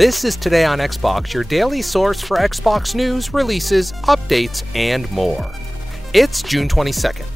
This is Today on Xbox, your daily source for Xbox news, releases, updates, and more. It's June 22nd.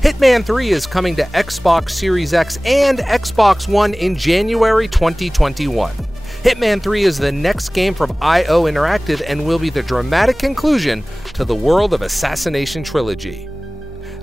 Hitman 3 is coming to Xbox Series X and Xbox One in January 2021. Hitman 3 is the next game from IO Interactive and will be the dramatic conclusion to the World of Assassination trilogy.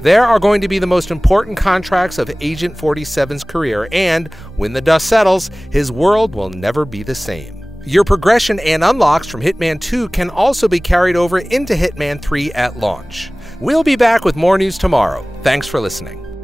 There are going to be the most important contracts of Agent 47's career, and when the dust settles, his world will never be the same. Your progression and unlocks from Hitman 2 can also be carried over into Hitman 3 at launch. We'll be back with more news tomorrow. Thanks for listening.